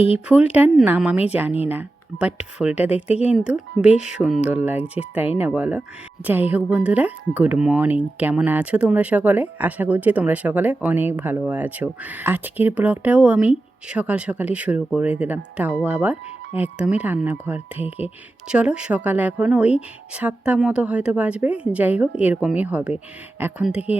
এই ফুলটার নাম আমি জানি না বাট ফুলটা দেখতে কিন্তু বেশ সুন্দর লাগছে, তাই না বলো? যাই হোক বন্ধুরা গুড মর্নিং কেমন আছো তোমরা সকলে? আশা করছি তোমরা সকলে অনেক ভালো আছো। আজকের ব্লগটাও আমি সকাল সকালই শুরু করে দিলাম, তাও আবার একদমই রান্নাঘর থেকে। চলো সকাল এখন ওই সাতটা মতো হয়তো বাজবে, যাই হোক এরকমই হবে। এখন থেকেই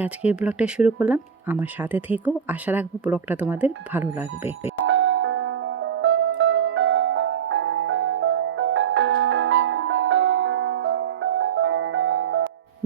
আজকের ব্লগটা শুরু করলাম। আমার সাথে থেকেও আশা রাখব ব্লগটা তোমাদের ভালো লাগবে।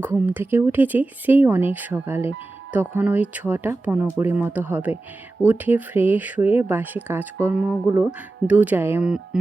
ঘুম থেকে উঠেছি সেই অনেক সকালে। তখন ওই ছটা পনেরো কুড়ি মতো হবে। উঠে ফ্রেশ হয়ে বাসি কাজকর্মগুলো দু যায়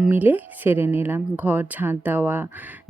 মিলে সেরে নিলাম। ঘর ঝাঁট দেওয়া,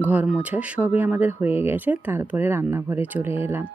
ঘর মোছা সবই আমাদের হয়ে গেছে। তারপরে রান্নাঘরে চলে এলাম।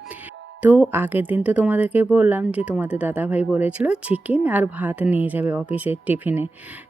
তো আগের দিন তো তোমাদেরকে বললাম যে তোমাদের দাদাভাই বলেছিল চিকেন আর ভাত নিয়ে যাবে অফিসের টিফিনে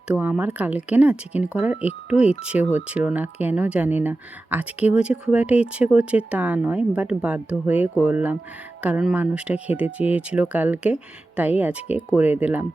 তো আমার কালকে না চিকেন করার একটু ইচ্ছে হচ্ছিল না, কেন জানি না। আজকে হয়েছে খুব একটা ইচ্ছে করছে তা নয় বাট বাধ্য হয়ে করলাম। কারণ মানুষটা খেতে চেয়েছিল কালকে, তাই আজকে করে দিলাম।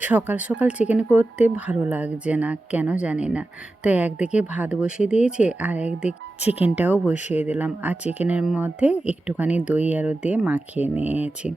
সকাল সকাল চিকেন করতে ভালো লাগছে না, কেন জানি না। তো একদিকে ভাত বসিয়ে দিয়েছি, আর একদিকে চিকেনটাও বসিয়ে দিলাম। আর চিকেনের মধ্যে একটুখানি দই আরও দিয়ে মাখিয়ে নিয়েছি।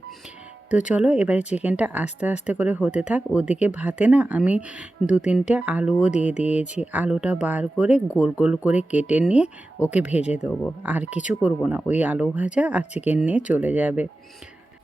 তো চলো এবারে চিকেনটা আস্তে আস্তে করে হতে থাক। ওদিকে ভাতে না আমি দু তিনটে আলুও দিয়ে দিয়েছি। আলুটা বার করে গোল গোল করে কেটে নিয়ে ওকে ভেজে দেবো। আর কিছু করব না, ওই আলু ভাজা আর চিকেন নিয়ে চলে যাবে।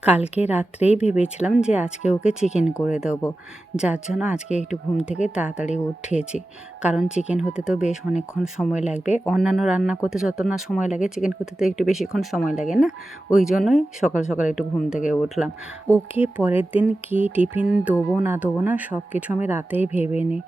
কালকে রাত্রেই ভেবেছিলাম যে আজকে ওকে চিকেন করে দেবো। যার জন্য আজকে একটু ঘুম থেকে তাড়াতাড়ি উঠেছি। কারণ চিকেন হতে তো বেশ অনেকক্ষণ সময় লাগবে। অন্যান্য রান্না করতে যত না সময় লাগে চিকেন করতে তো একটু বেশিক্ষণ সময় লাগে না? ওই জন্যই সকাল সকাল একটু ঘুম থেকে উঠলাম। ওকে পরের দিন কি টিফিন দেবো না দেবো না সব কিছু আমি রাতেই ভেবে নিই।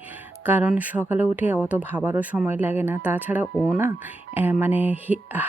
কারণ সকালে উঠে অত ভাবারও সময় লাগে না। তাছাড়া ও না মানে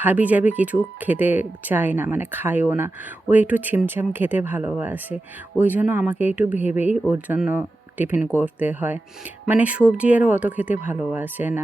হাবি যাবি কিছু খেতে চায় না মানে খায়ও না। ও একটু ছিমছাম খেতে ভালোবাসে। ওই জন্য আমাকে একটু ভেবেই ওর জন্য টিফিন করতে হয়। মানে সবজি আরও অত খেতে ভালোবাসে না।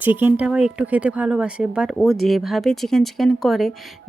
চিকেনটাও একটু খেতে ভালোবাসে বাট ও যেভাবে চিকেন চিকেন করে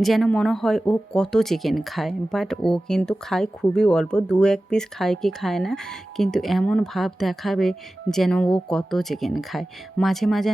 যেন মনে হয় ও কত চিকেন খায়। বাট ও কিন্তু খায় খুবই অল্প, দু এক পিস খায় কি খায় না, কিন্তু এমন ভাব দেখাবে যেন ও কত চিকেন খায়। মাঝে মাঝে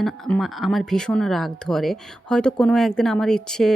আমার ভীষণ রাগ ধরে। হয়তো কোনো একদিন আমার ইচ্ছে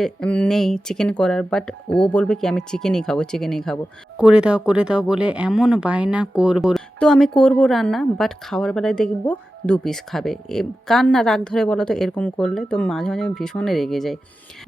নেই চিকেন করার বাট ও বলবে কি, আমি চিকেনই খাব চিকেনই খাব। করে দাও করে দাও বলে এমন বায়না করব তো আমি করব রান্না বাট খাওয়ার বেলায় দেখব দু পিস খাবে। এ কার না রাগ ধরে বলো তো, এরকম করলে তো মাঝে মাঝে আমি ভীষণ রেগে যাই।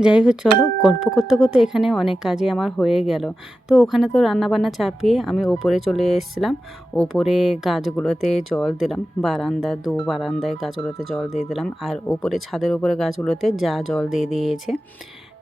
যাই হোক, চলো গল্প করতে করতে এখানে অনেক কাজই আমার হয়ে গেল। তো ওখানে তো রান্নাবান্না চাপিয়ে আমি ওপরে চলে এসেছিলাম। ওপরে গাছগুলোতে জল দিলাম, বারান্দা, দু বারান্দায় গাছগুলোতে জল দিয়ে দিলাম। আর ওপরে ছাদের উপরে গাছগুলোতে যা জল দিয়ে দিয়েছে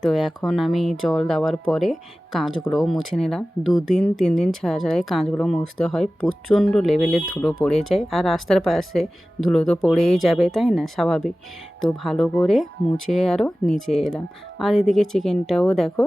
তো এখন আমি জল দেওয়ার পরে কাঁচগুলোও মুছে নিলাম। দুদিন তিন দিন ছাড়া ছাড়াই কাঁচগুলো মুছতে হয়। প্রচণ্ড লেভেলের ধুলো পড়ে যায়। আর রাস্তার পাশে ধুলো তো পড়েই যাবে, তাই না? স্বাভাবিক। তো ভালো করে মুছে আরও নিচে এলাম। আর এদিকে চিকেনটাও দেখো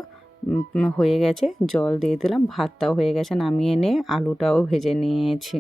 হয়ে গেছে। জল দিয়ে দিলাম। ভাতটাও হয়ে গেছে। নামিয়ে নিয়ে আলুটাও ভেজে নিয়েছি।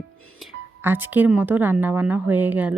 আজকের মতো রান্নাবান্না হয়ে গেল।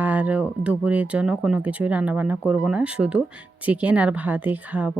আর দুপুরের জন্য কোনো কিছুই রান্নাবান্না করব না, শুধু চিকেন আর ভাতই খাব।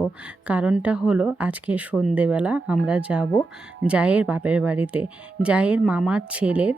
কারণটা হলো, আজকে সন্ধেবেলা আমরা যাব জায়ের বাপের বাড়িতে। জায়ের মামার ছেলের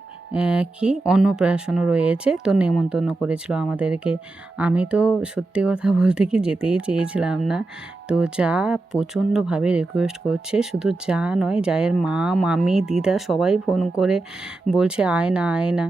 কি অন্নপ্রাশনও রয়েছে, তো নেমন্তন্ন করেছিল আমাদেরকে। আমি তো সত্যি কথা বলতে কি যেতেই চেয়েছিলাম না। তো যা প্রচণ্ডভাবে রিকোয়েস্ট করছে, শুধু যা নয়, জায়ের মা, মামি, দিদা সবাই ফোন করে বলছে, আয় না আয় না।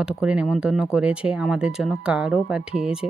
অত করে নেমন্তন্ন করেছে, আমাদের জন্য কার্ডও পাঠিয়েছে।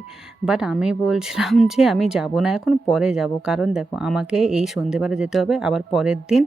বাট আমি বলছিলাম যে, আমি যাব না, এখন পরে যাব। কারণ দেখো, আমাকে এই সন্ধেবেলা যেতে হবে, আবার পরের দিন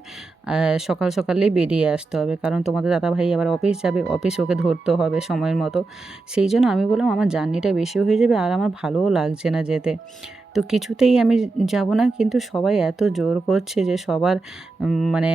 সকাল সকালেই বেরিয়ে আসতে হবে। কারণ তোমাদের দাদা ভাই আবার অফিস যাবে অফিস ওকে ধরতে হবে সময়ের মতো। সেই জন্য আমি বললাম, আমার জার্নিটা বেশি হয়ে যাবে, আর আমার ভালোও লাগছে না যেতে। তো কিছুতেই আমি যাব না, কিন্তু সবাই এত জোর করছে যে সবার মানে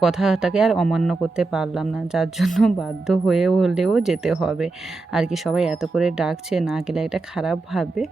কথাটাকে আর অমান্য করতে পারলাম না। যার জন্য বাধ্য হয়ে হলেও যেতে হবে। আর কি সবাই এত করে ডাকছে, না গেলে এটা খারাপ ভাববে।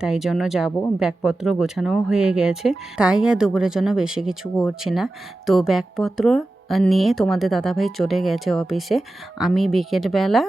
তাই জন্য যাব। ব্যাগপত্র গোছানোও হয়ে গেছে। তাই আর দুপুরের জন্য বেশি কিছু করছি না। তো ব্যাগপত্র নিয়ে তোমাদের দাদাভাই চলে গেছে অফিসে। আমি বিকেলবেলা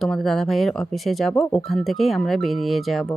তোমাদের দাদাভাইয়ের অফিসে যাব, ওখান থেকেই আমরা বেরিয়ে যাব।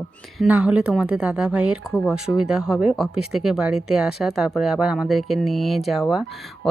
না হলে তোমাদের দাদাভাইয়ের খুব অসুবিধা হবে, অফিস থেকে বাড়িতে আসা, তারপরে আবার আমাদেরকে নিয়ে যাওয়া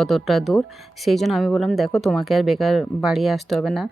অতটা দূর। সেই জন্য আমি বললাম, দেখো, তোমাকে আর বেকার বাড়ি আসতে হবে না।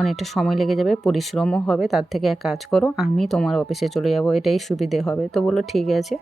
অনেকটা সময় লেগে যাবে, পরিশ্রমও হবে, তার থেকে এক কাজ করো, আমি তোমার অফিসে চলে যাব, এটাই সুবিধে হবে। তো বলল, ঠিক আছে।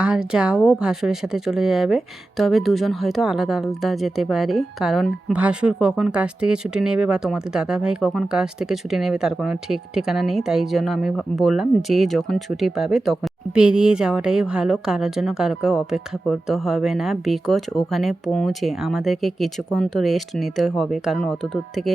আর যাও, ভাসুরের সাথে চলে যাবে। তবে দুজন হয়তো আলাদা আলাদা যেতে পারি। কারণ ভাসুর কখন কাজ থেকে ছুটি নেবে বা তোমাদের দাদা ভাই কখন কাজ থেকে ছুটি নেবে তার কোনো ঠিক ঠিকানা নেই। তাই জন্য আমি বললাম যে যখন ছুটি পাবে তখন বেরিয়ে যাওয়াটাই ভালো। কারোর জন্য কারোকে অপেক্ষা করতে হবে না। বিকজ ওখানে পৌঁছে আমাদেরকে কিছুক্ষণ তো রেস্ট নিতে হবে। কারণ অত দূর থেকে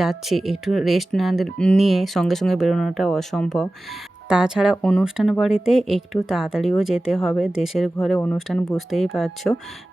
যাচ্ছি, একটু রেস্ট না নিয়ে সঙ্গে সঙ্গে বেরোনোটা অসম্ভব। তাছাড়া অনুষ্ঠান বাড়িতে একটু তাড়াতাড়িও যেতে হবে। দেশের ঘরে অনুষ্ঠান বুঝতেই পারছ,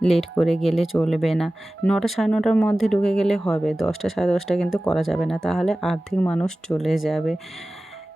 লেট করে গেলে চলবে না। নটা সাড়ে নটার মধ্যে ঢুকে গেলে হবে, দশটা সাড়ে দশটা কিন্তু করা যাবে না, তাহলে আর্থিক মানুষ চলে যাবে।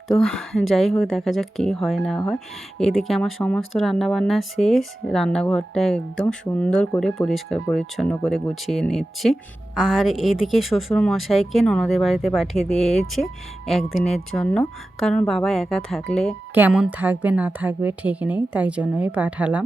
তো যাই হোক, দেখা যাক কী হয় না হয়। এদিকে আমার সমস্ত রান্নাবান্না শেষ। রান্নাঘরটা একদম সুন্দর করে, পরিষ্কার, পরিচ্ছন্ন করে গুছিয়ে নিচ্ছি। আর এদিকে শ্বশুর মশাইকে ননদের বাড়িতে পাঠিয়ে দিয়েছি একদিনের জন্য। কারণ বাবা একা থাকলে কেমন থাকবে, না থাকবে ঠিক নেই, তাই জন্যই পাঠালাম।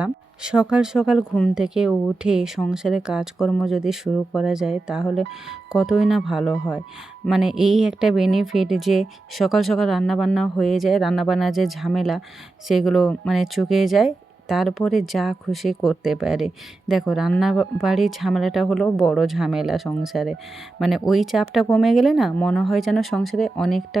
সকাল সকাল ঘুম থেকে উঠে সংসারে কাজকর্ম যদি শুরু করা যায়, তাহলে কতই না ভালো হয়। মানে এই একটা বেনিফিট যে সকাল সকাল রান্নাবান্না হয়ে যায়, রান্নাবান্নার যে ঝামেলা, সেগুলো মানে চুকে যায় তারপরে যা খুশি করতে পারে। দেখো রান্না বাড়ির ঝামেলাটা হলো বড় ঝামেলা সংসারে। মানে ওই চাপটা কমে গেলে না মনে হয় যেন সংসারে অনেকটা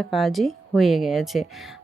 কাজই হয়ে গেছে,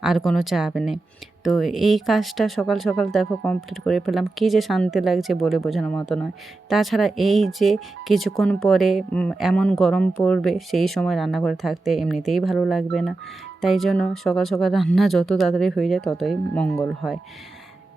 আর কোনো চাপ নেই। তো এই কাজটা সকাল সকাল দেখো কমপ্লিট করে ফেললাম। কী যে শান্তি লাগছে বলে বোঝানোর মতো নয়। তাছাড়া এই যে কিছুক্ষণ পরে এমন গরম পড়বে, সেই সময় রান্নাঘরে থাকতে এমনিতেই ভালো লাগবে না। তাই জন্য সকাল সকাল রান্না যত তাড়াতাড়ি হয়ে যায় ততই মঙ্গল হয়।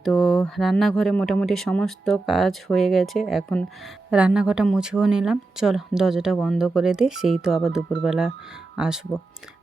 তো রান্নাঘরে মোটামুটি সমস্ত কাজ হয়ে গেছে। এখন রান্নাঘরটা মুছেও নিলাম। চলো দরজাটা বন্ধ করে দিই, সেই তো আবার দুপুরবেলা আসব।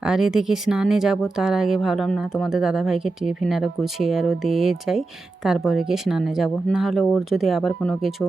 আর এদিকে স্নানে যাব, তার আগে ভাবলাম, না, তোমাদের দাদাভাইকে টিফিন আরও গুছিয়ে আরও দিয়ে যাই, তারপরে গিয়ে স্নানে যাব। না হলে ওর যদি আবার কোনো কিছু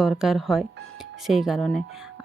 দরকার হয় সেই কারণে।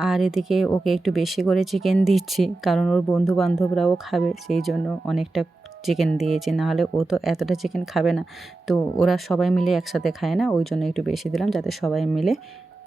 আর এদিকে ওকে একটু বেশি করে চিকেন দিচ্ছি, কারণ ওর বন্ধু বান্ধবরাও খাবে, সেই জন্য অনেকটা চিকেন দিয়েছি নাহলে ও তো এতটা চিকেন খাবে না। তো ওরা সবাই মিলে একসাথে খায় না ওই জন্য একটু বেশি দিলাম যাতে সবাই মিলে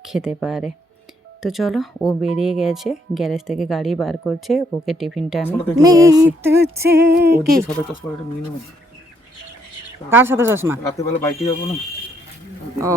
খেতে পারে। তো চলো ও বেরিয়ে গেছে গ্যারেজ থেকে গাড়ি বার করছে ওকে টিফিনটা আমি নিয়ে নেবেন কার সাথে চশমা? রাত্রেবেলা বাইকে যাব না? ও।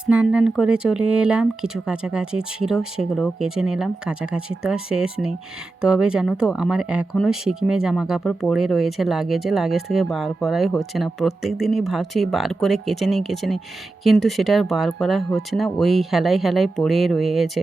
স্নান টান করে চলে এলাম। কিছু কাছাকাছি ছিল, সেগুলোও কেচে নিলাম। কাছাকাছি তো আর শেষ নেই। তবে জানো তো, আমার এখনও সিকিমে জামা কাপড় পরে রয়েছে। লাগেজে লাগেজ থেকে বার করাই হচ্ছে না। প্রত্যেক দিনই ভাবছি বার করে কেচে নিই কেচে নিই। কিন্তু সেটা আর বার করা হচ্ছে না। ওই হেলাই হেলাই পড়েই রয়েছে।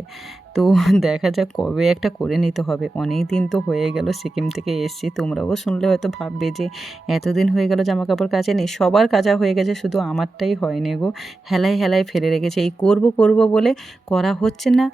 তো দেখা যাক কবে একটা করে নিতে হবে। অনেক দিন তো হয়ে গেল, সিকিম থেকে এসছি। তোমরাও শুনলে হয়তো ভাববে যে এতদিন হয়ে গেল জামা কাপড় কাচে নেই সবার কাচা হয়ে গেছে, শুধু আমারটাই হয়নি গো। হেলাই হেলাই ফেলে রেখেছে। এই করব করব বলে করা হচ্ছে না,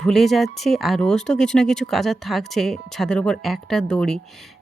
ভুলে যাচ্ছি। আর রোজ তো কিছু না কিছু কাজা থাকছে, ছাদের উপর একটা দড়ি।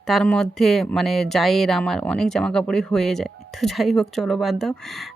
তার মধ্যে মানে জায়ের আমার অনেক জামা কাপড়ই হয়ে যায়। তো যাই হোক, চলো বাদ দাও।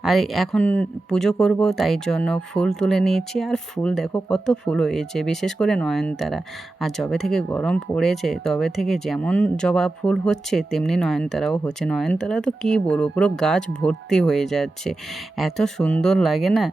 আর এখন পুজো করব, তাই জন্য ফুল তুলে নিয়েছি। আর ফুল দেখো কত ফুল হয়েছে, বিশেষ করে নয়নতারা। আর যবে থেকে গরম পড়েছে, তবে থেকে যেমন জবা ফুল হচ্ছে, তেমনি নয়নতারাও হচ্ছে। নয়নতারা তো কী বলব, পুরো গাছ ভর্তি হয়ে যাচ্ছে। এত সুন্দর লাগে না?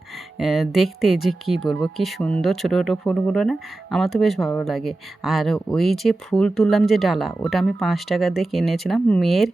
দেখতে যে কি বলব, কি সুন্দর ছোটো ছোটো ফুলগুলো না, আমার তো বেশ ভালো লাগে। আর ওই যে ফুল তুললাম যে ডালা, ওটা আমি পাঁচ টাকা দিয়ে কিনেছিলাম মেয়ের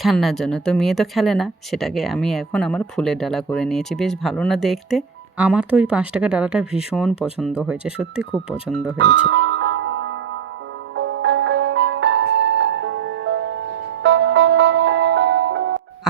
খেলনার জন্য। তো মেয়ে তো খেলে না, সেটাকে আমি এখন আমার ফুলের ডালা করে নিয়েছি। বেশ ভালো না দেখতে। আমার তো ওই পাঁচ টাকা ডালাটা ভীষণ পছন্দ হয়েছে, সত্যি খুব পছন্দ হয়েছে।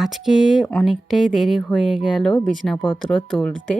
আজকে অনেকটাই দেরি হয়ে গেল বিছনাপত্র তুলতে।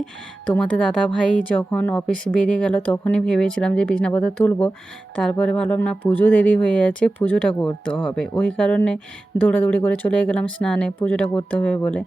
তোমাদের দাদা ভাই যখন অফিস বেরিয়ে গেল তখনই ভেবেছিলাম যে বিছনাপত্র তুলবো। তারপরে ভাবলাম, না, পুজো দেরি হয়ে যাচ্ছে, পুজোটা করতে হবে। ওই কারণে দৌড়াদৌড়ি করে চলে গেলাম স্নানে, পুজোটা করতে হবে বলে।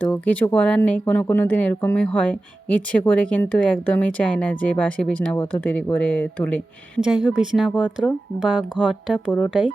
তো কিছু করার নেই, কোনো কোনো দিন এরকমই হয়। ইচ্ছে করে কিন্তু একদমই চাই না যে বাসি বিছনাপত্র দেরি করে তুলি। যাই হোক, বিছনাপত্র বা ঘরটা পুরোটাই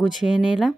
গুছিয়ে নিলাম।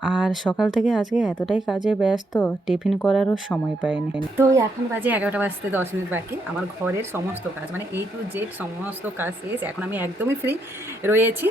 আর সকাল থেকে আজকে এতটাই কাজে ব্যস্ত, টিফিন করারও সময় পাইনি। তো এখন বাজে এগারোটা বাজতে দশ মিনিট বাকি। আমার ঘরের সমস্ত কাজ মানে এই টু জেড সমস্ত কাজ শেষ। এখন আমি একদমই ফ্রি রয়েছি।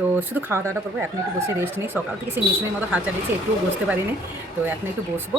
তো শুধু খাওয়া দাওয়াটা করব, এখন একটু বসে রেস্ট নিই। সকাল থেকে সেই মেশিনের মতো হাত চালিয়েছি একটু বসতে পারিনি। তো এখন একটু বসবো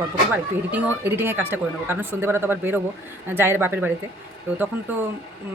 গল্প করব আর একটু এডিটিংও এডিটিংয়ের কাজটা করে নেব, কারণ সন্ধ্যেবেলা তো আবার বেরোবো জায়ের বাপের বাড়িতে। তো তখন তো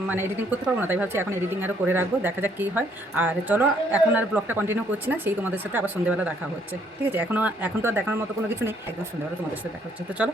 মানে এডিটিং করতে পারব না, তাই ভাবছি এখন এডিটিং আরও করে রাখব, দেখা যাক কী হয়। আর চলো, এখন আর ব্লগটা কন্টিনিউ করছি না, সেই তোমাদের সাথে আবার সন্ধ্যেবেলা দেখা হচ্ছে। ঠিক আছে এখনও এখন তো আর দেখানোর মতো কোনো কিছু নেই, একদম সন্ধ্যেবেলা তোমাদের সাথে দেখা হচ্ছে। তো চলো,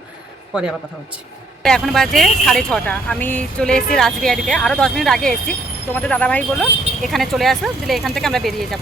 পরে আবার কথা হচ্ছে। এখন বাজে সাড়ে ছটা। আমি চলে এসেছি রাসবিহারিতে আরও দশ মিনিট আগে এসেছি। তোমাদের দাদাভাই বলল, এখানে চলে আসো, দিলে এখান থেকে আমরা বেরিয়ে যাব।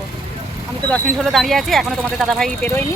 আমি তো দশ মিনিট হলো দাঁড়িয়ে আছি এখনও তোমাদের দাদাভাই বেরোয়নি।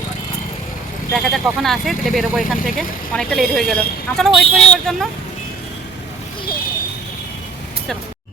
দেখা যাক কখন আসে, দিলে বেরোবো এখান থেকে। অনেকটা লেট হয়ে গেল। চলো ওয়েট করি ওর জন্য।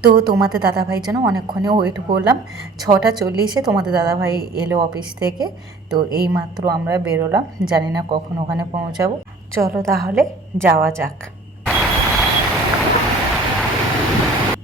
তো তোমাদের দাদাভাইয়ের জন্য অনেকক্ষণে ওয়েট করলাম। ছটা চল্লিশে তোমাদের দাদাভাই এলো অফিস থেকে। তো এই মাত্র আমরা বেরোলাম। জানি না কখন ওখানে পৌঁছাবো। চলো তাহলে যাওয়া যাক।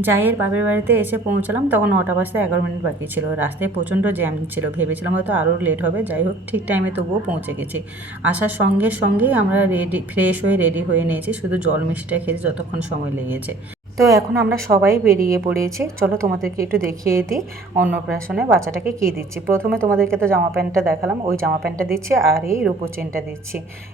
জায়ের বাপের বাড়িতে এসে পৌঁছলাম, তখন নটা বাজতে এগারো মিনিট বাকি ছিল। রাস্তায় প্রচণ্ড জ্যাম ছিল, ভেবেছিলাম হয়তো আরও লেট হবে। যাই হোক ঠিক টাইমে তবুও পৌঁছে গেছি। আসার সঙ্গে সঙ্গেই আমরা রেডি ফ্রেশ হয়ে রেডি হয়ে নিয়েছি। শুধু জল মিষ্টিটা খেতে যতক্ষণ সময় লেগেছে। তো এখন আমরা সবাই বেরিয়ে পড়েছি। চলো তোমাদেরকে একটু দেখিয়ে দিই অন্নপ্রাশনে বাচ্চাটাকে কী দিচ্ছি। প্রথমে তোমাদেরকে তো জামা প্যান্টটা দেখালাম, ওই জামা প্যান্টটা দিচ্ছি আর এই রূপোর চেনটা দিচ্ছি।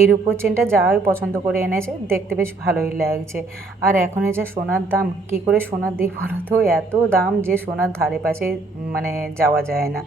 এই রূপোর চেনটা যাই পছন্দ করে এনেছে, দেখতে বেশ ভালোই লাগছে। আর এখন যে সোনার দাম, কি করে সোনার দিই বলো তো? এত দাম যে সোনার ধারে পাশে মানে যাওয়া যায় না।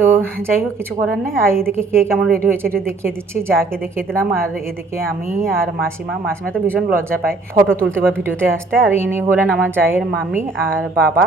তো যাই হোক, কিছু করার নেই। আর এদিকে কে কেমন রেডি হয়েছে একটু দেখিয়ে দিচ্ছি। যাকে দেখিয়ে দিলাম, আর এদিকে আমি আর মাসিমা। মাসিমা তো ভীষণ লজ্জা পায় ফটো তুলতে বা ভিডিওতে আসতে। আর ইনি হলেন আমার জায়ের মামি আর বাবা।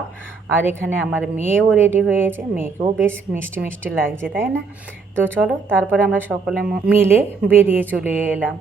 আর এখানে আমার মেয়েও রেডি হয়েছে। মেয়েকেও বেশ মিষ্টি মিষ্টি লাগছে, তাই না? তো চলো, তারপরে আমরা সকলে মিলে বেরিয়ে চলে এলাম।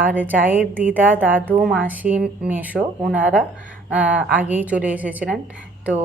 আর জায়ের দিদা, দাদু, মাসি মেশো ওনারা আগেই চলে এসেছিলেন। তো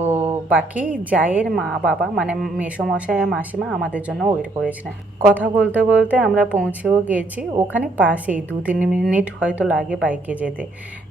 বাকি জায়ের মা, বাবা মানে মেসোমশাই আর মাসিমা আমাদের জন্য ওয়েট করেছিলেন কথা বলতে বলতে আমরা পৌঁছেও গেছি। ওখানে পাশেই দু তিন মিনিট হয়তো লাগে বাইকে যেতে।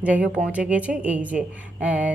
যাই হোক পৌঁছে গেছি। এই যে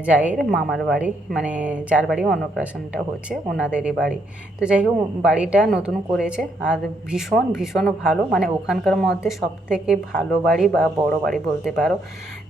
জায়ের মামার বাড়ি মানে যার বাড়ি অন্নপ্রাশনটা হচ্ছে ওনাদেরই বাড়ি। তো যাই হোক বাড়িটা নতুন করেছে আর ভীষণ ভীষণ ভালো। মানে ওখানকার মধ্যে সব থেকে ভালো বাড়ি বা বড় বাড়ি বলতে পারো।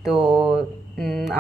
তো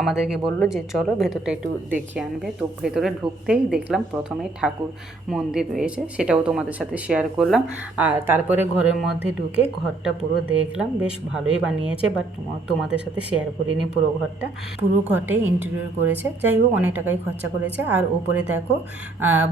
আমাদেরকে বলল যে, চলো ভেতরটা একটু দেখিয়ে আনবে। তো ভেতরে ঢুকতেই দেখলাম প্রথমেই ঠাকুর মন্দির রয়েছে, সেটাও তোমাদের সাথে শেয়ার করলাম। আর তারপরে ঘরের মধ্যে ঢুকে ঘরটা পুরো দেখলাম। বেশ ভালোই বানিয়েছে বাট তোমাদের সাথে শেয়ার করিনি। পুরো ঘরটা। পুরো ঘরটাই ইন্টেরিয়র করেছে। যাই হোক, অনেক টাকাই খরচা করেছে। আর ওপরে দেখো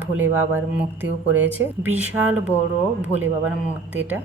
ভোলে বাবার মূর্তিও করেছে বিশাল বড় ভোলে বাবার মূর্তিটা।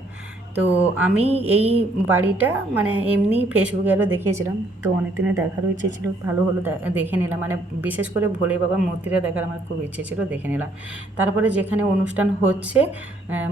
তো আমি এই বাড়িটা মানে এমনি ফেসবুকে আরও দেখেছিলাম তো অনেক দিনে দেখারও ইচ্ছে ছিল, ভালো হলো দেখে নিলাম। মানে বিশেষ করে ভোলে বাবার মূর্তিটা দেখার আমার খুব ইচ্ছে ছিল, দেখে নিলাম। তারপরে যেখানে অনুষ্ঠান হচ্ছে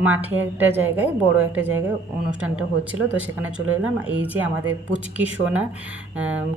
মাঠে একটা জায়গায়, বড় একটা জায়গায় অনুষ্ঠানটা হচ্ছিল, তো সেখানে চলে এলাম। এই যে আমাদের পুচকি সোনা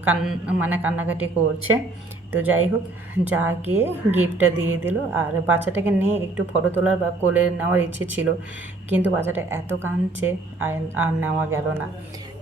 কান মানে কান্নাকাটি করছে। তো যাই হোক, যা গিয়ে গিফটটা দিয়ে দিল। আর বাচ্চাটাকে নিয়ে একটু ফটো তোলার বা কোলে নেওয়ার ইচ্ছে ছিল, কিন্তু বাচ্চাটা এত কাঁদছে, আর নেওয়া গেল না।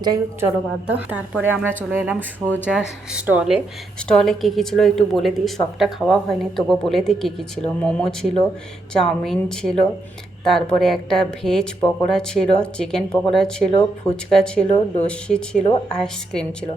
যাই হোক, চলো বাদ দাও। তারপরে আমরা চলে এলাম সোজা স্টলে স্টলে কী কী ছিল একটু বলে দিই। সবটা খাওয়া হয়নি তবু বলে দিই কী কী ছিল। মোমো ছিল, চাউমিন ছিল তারপরে একটা ভেজ পকোড়া ছিল, চিকেন পকোড়া ছিল, ফুচকা ছিল, লস্যি ছিল আইসক্রিম ছিল।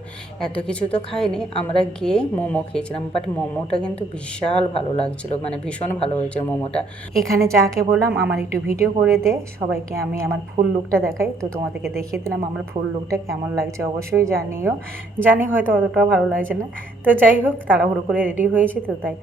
এত কিছু তো খাইনি, আমরা গিয়ে মোমো খেয়েছিলাম। বাট মোমোটা কিন্তু বিশাল ভালো লাগছিল মানে ভীষণ ভালো হয়েছে মোমোটা। এখানে যাকে বললাম, আমার একটু ভিডিও করে দে, সবাইকে আমি আমার ফুল লুকটা দেখাই। তো তোমাদেরকে দেখিয়ে দিলাম আমার ফুল লুকটা কেমন লাগছে, অবশ্যই জানিও। জানি হয়তো অতটাও ভালো লাগছে না। তো যাই হোক, তাড়াহুড়ো করে রেডি হয়েছি, তো তাই।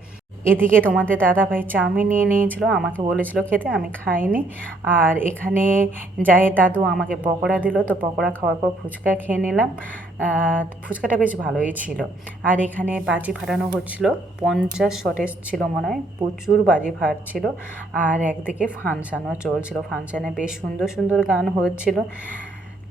এদিকে তোমাদের দাদা ভাই চাউমিন নিয়ে নিয়েছিল, আমাকে বলেছিল খেতে, আমি খাইনি। আর এখানে জায়ের দাদু আমাকে পকোড়া দিল, তো পকোড়া খাওয়ার পর ফুচকা খেয়ে নিলাম। ফুচকাটা বেশ ভালোই ছিল। আর এখানে বাজি ফাটানো হচ্ছিল, পঞ্চাশ শটের ছিল মনে হয়, প্রচুর বাজি ফাটছিল। আর একদিকে ফাংশানও চলছিল ফাংশানে বেশ সুন্দর সুন্দর গান হচ্ছিল।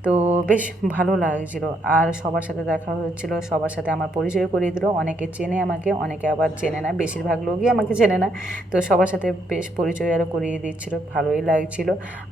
তো বেশ ভালো লাগছিল। আর সবার সাথে দেখা হচ্ছিল সবার সাথে আমার পরিচয় করিয়ে দিল। অনেকে চেনে আমাকে, অনেকে আবার চেনে না। বেশিরভাগ লোকই আমাকে চেনে না। তো সবার সাথে বেশ পরিচয় আরও করিয়ে দিচ্ছিল, ভালোই লাগছিল।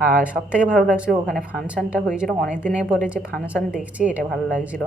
আর সব থেকে ভালো লাগছিল ওখানে ফাংশানটা হয়েছিল। অনেক দিনে বলে যে ফাংশান দেখছি, এটা ভালো লাগছিল।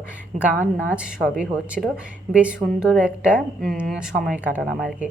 গান, নাচ সবই হচ্ছিল। বেশ সুন্দর একটা সময় কাটালাম আর কি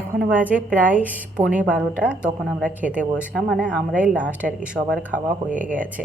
এখন বাজে প্রায় পৌনে বারোটা। তখন আমরা খেতে বসলাম। মানে আমরাই লাস্ট আর কি সবার খাওয়া হয়ে গেছে।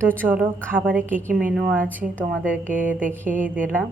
তো চলো, খাবারে কী কী মেনু আছে তোমাদেরকে দেখিয়ে দিলাম।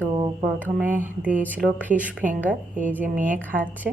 তো প্রথমে দিয়েছিল ফিশ ফিঙ্গার এই যে মেয়ে খাচ্ছে।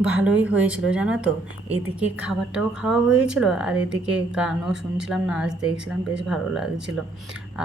ভালোই হয়েছিল, জানো তো? এদিকে খাবারটাও খাওয়া হয়েছিল, আর এদিকে গানও শুনছিলাম, নাচ দেখছিলাম, বেশ ভালো লাগছিল।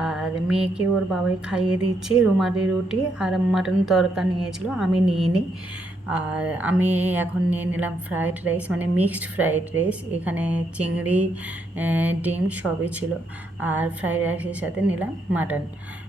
আর মেয়েকে ওর বাবাই খাইয়ে দিচ্ছে রুমালি রুটি আর মাটন তরকা নিয়েছিল, আমি নিয়ে নিই। আর আমি এখন নিয়ে নিলাম ফ্রায়েড রাইস মানে মিক্সড ফ্রায়েড রাইস এখানে চিংড়ি ডিম সবই ছিল। আর ফ্রায়েড রাইসের সাথে নিলাম মাটন।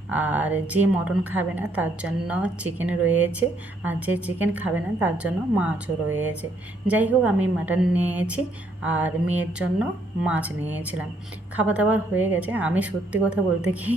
আর যে মটন খাবে না, তার জন্য চিকেন রয়েছে। আর যে চিকেন খাবে না, তার জন্য মাছও রয়েছে। যাই হোক, আমি মাটন নিয়েছি। আর মেয়ের জন্য মাছ নিয়েছিলাম। খাবার দাবার হয়ে গেছে। আমি সত্যি কথা বলতে কি,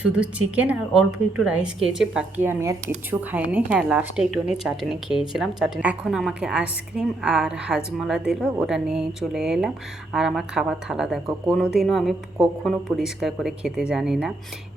শুধু চিকেন আর অল্প একটু রাইস খেয়েছি, বাকি আমি আর কিচ্ছু খাইনি। হ্যাঁ লাস্টে একটু নিয়ে চাটনি খেয়েছিলাম। চাটনি এখন আমাকে আইসক্রিম আর হাজমলা দিল, ওটা নিয়ে চলে এলাম। আর আমার খাবার থালা দেখো কোনো দিনও আমি কখনো পরিষ্কার করে খেতে জানি না,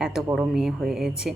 এত বড় মেয়ে হয়েছে।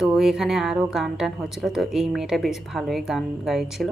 তো এখানে আরও গান টান হচ্ছিল, তো এই মেয়েটা বেশ ভালোই গান গাইছিল।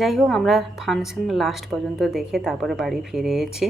যাই হোক, আমরা ফাংশন লাস্ট পর্যন্ত দেখে তারপরে বাড়ি ফিরেছি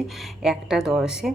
একটা দশে।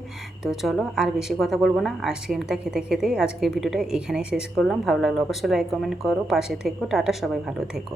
তো চলো, আর বেশি কথা বলব না আইসক্রিমটা খেতে খেতেই আজকের ভিডিওটা এখানেই শেষ করলাম। ভালো লাগল অবশ্যই লাইক কমেন্ট করো, পাশে থেকো, টাটা, সবাই ভালো থেকো।